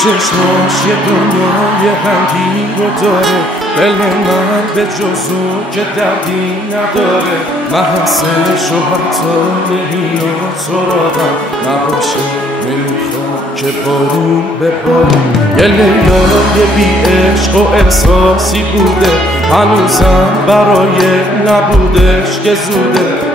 چشماش یه دنیای رنگی رو داره. دل من به جزو که دردی نداره. محسش و حتی نمیاد سراغم نباشه نمی‌خوام که بارون به بارون. یه لیلای بی عشق و احساسی بوده. هنوزم برای نبودش که زوده.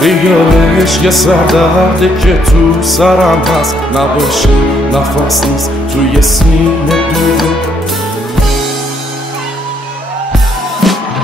خیالش یه سردرده که تو سرم هست. نباشه نفس نیست توی سینه دوده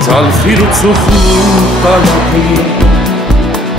تلخی رو تو خوب بلدی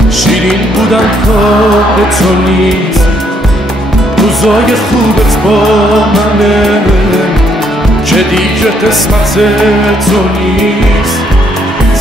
شیرین بودن کار تو نیست. روزای خوبت با منه. که دیگه قسمت تو نیست.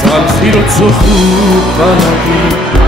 تلخی رو تو خوب بلدی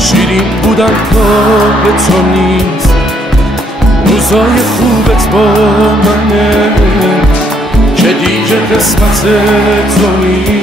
شیرین بودن کار تو نیست. روزای خوبت با منه. که دیگه قسمت تو نیست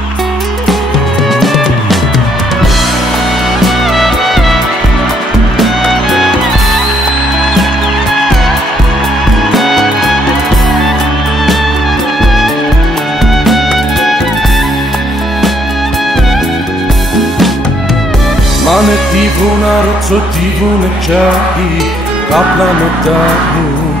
من دیوونه رو تو دیوونه کردی قبلا درمون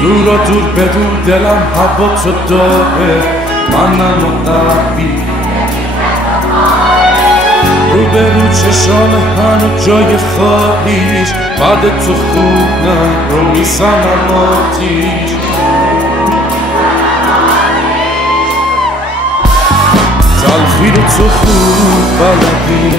دور و دور بدون دلم هوا تو داره منم و قلبی رو به رو چشام هنو جای خالیش بعد تو خونم رو میسنم آتیش تلخی رو تو خوب بلدی.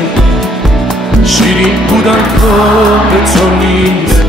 شیرین بودن کار تو نیست.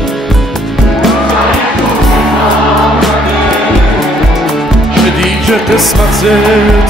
که دیگه قسمت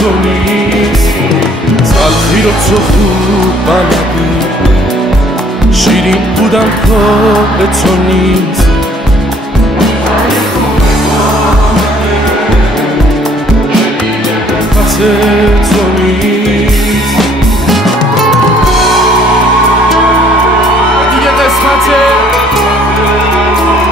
تو نیست. تلخی رو تو خوب بلدی. شیرین بودن تو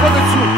for the truth.